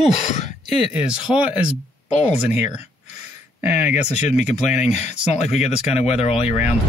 Whew, it is hot as balls in here. Eh, I guess I shouldn't be complaining. It's not like we get this kind of weather all year round.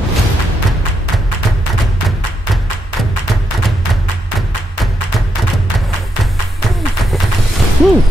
Whew.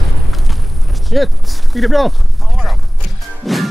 Shit, Peter Bro.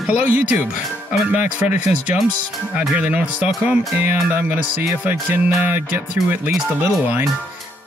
Hello YouTube. I'm at Max Fredriksson's Jumps out here in the north of Stockholm, and I'm gonna see if I can uh, get through at least a little line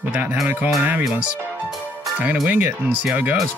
without having to call an ambulance. I'm gonna wing it and see how it goes.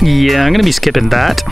Yeah, I'm gonna be skipping that.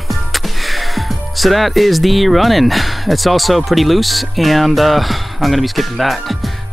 So that is the running. It's also pretty loose and uh, I'm gonna be skipping that.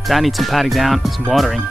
That needs some patting down, some watering.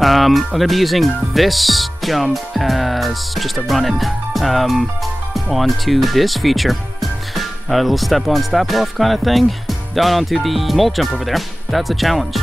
Um, I'm gonna be using this jump as just a running um, onto this feature. A little step on, step off kind of thing. Down onto the mulch jump over there. That's a challenge.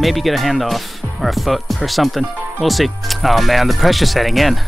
Maybe get a hand off or a foot or something. We'll see. Oh man, the pressure's setting in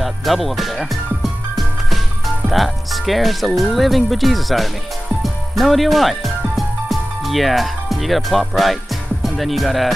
that double over there. That scares the living bejesus out of me. No idea why. Yeah, you gotta pop right, and then you gotta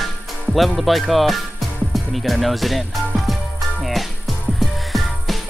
level the bike off, then you're gonna nose it in. Yeah.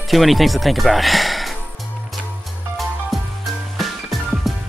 Too many things to think about.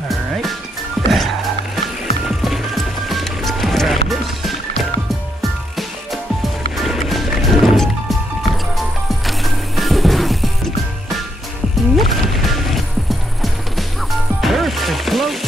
Alright. Grab this. Perfect float.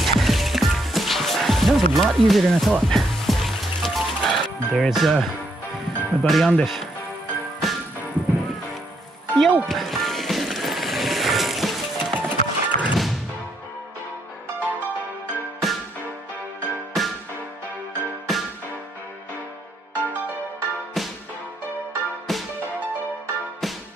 That was a lot easier than I thought. There's uh, my buddy Anders. Yo!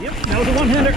Yep, that was a one-hander.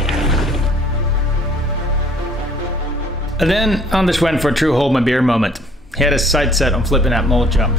And then Anders went for a true hold my beer moment. He had his sight set on flipping that mulch jump.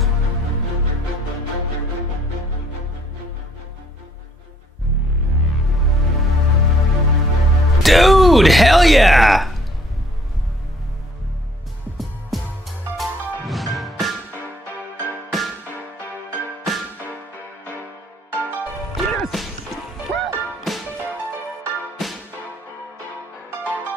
Dude, hell yeah!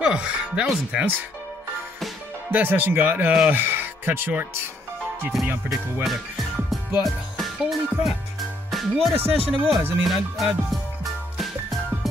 Well, that was intense. That session got uh, cut short due to the unpredictable weather. But holy crap, what a session it was. I mean, I, I,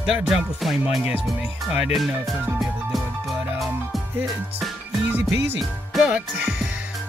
that jump was playing mind games with me. I didn't know if I was going to be able to do it, but um, it's easy peasy. But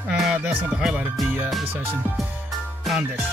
uh, that's not the highlight of the, uh, the session. Anders,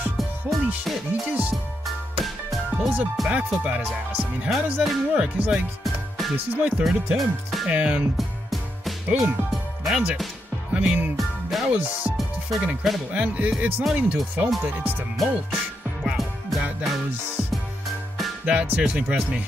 holy shit, he just pulls a backflip out his ass. I mean, how does that even work? He's like, this is my third attempt, and boom, lands it. I mean, that was freaking incredible. And it, it's not even to a foam pit; it's to mulch. That was that seriously impressed me.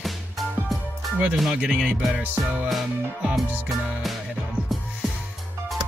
Weather's not getting any better, so um, I'm just gonna head home.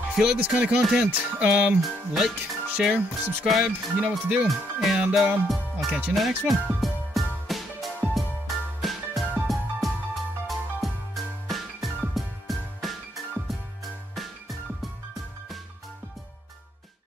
If you like this kind of content, um, like, share, subscribe. You know what to do, and um, I'll catch you in the next one.